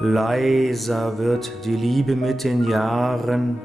Leiser wird die Liebe mit den Jahren.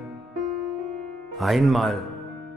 Einmal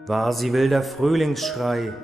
war sie wilder Frühlingsschrei,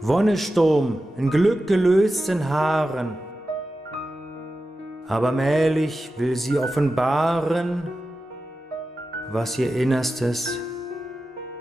Wonnesturm in glückgelösten Haaren. Aber mählich will sie offenbaren, was ihr Innerstes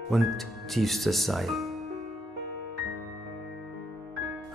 und Tiefstes sei.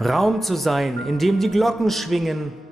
Raum zu sein, in dem die Glocken schwingen,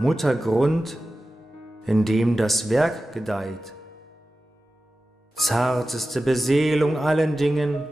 Muttergrund, in dem das Werk gedeiht, zarteste Beseelung allen Dingen,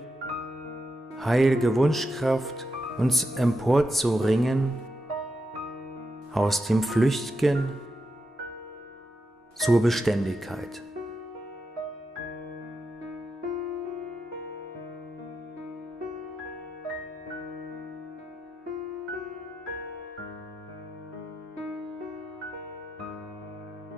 heilge Wunschkraft, uns emporzuringen, aus dem Flüchtgen zur Beständigkeit.